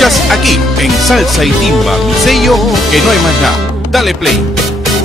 escuchas aquí en Salsa y Timba, mi sello, que no hay más nada. Dale play.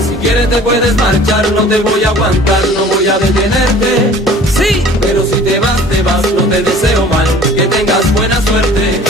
Si quieres te puedes marchar, no te voy a aguantar, no voy a detenerte. Sí, pero si te vas, te vas, no te deseo mal, que tengas buena suerte.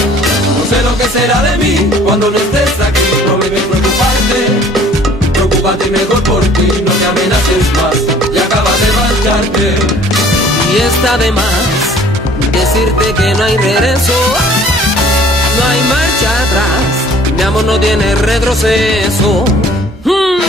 No sé lo que será de mí cuando no estés aquí, no me preocuparte. Preocúpate mejor por ti, no me amenaces más, y acabas de marcharte. Y está de más decirte que no hay regreso, no hay marcha atrás, mi amor no tiene retroceso. Hmm,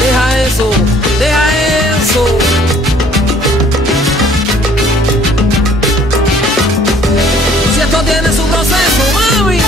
deja eso, deja eso. Si esto tiene su proceso, mami.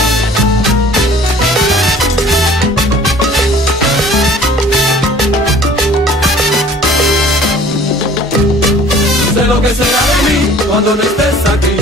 sé lo que será de mí cuando no estés aquí,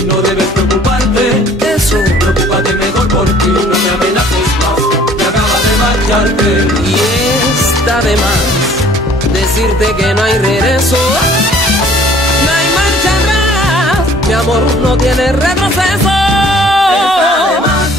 decirte que no hay regreso, no hay marcha atrás, mi amor no tiene retroceso. Está de más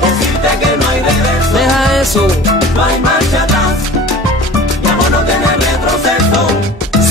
decirte que no hay regreso, deja eso, no hay marcha atrás, mi amor no tiene retroceso.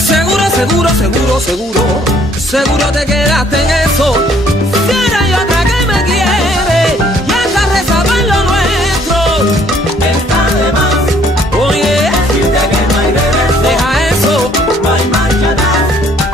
Seguro, seguro, seguro, seguro, seguro te quedaste en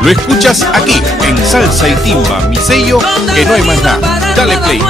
Lo escuchas aquí en Salsa y Timba, mi sello, que no hay más nada. Dale play.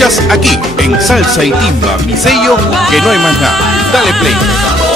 Escuchas aquí en Salsa y Timba, mi sello, que no hay más nada. Dale play.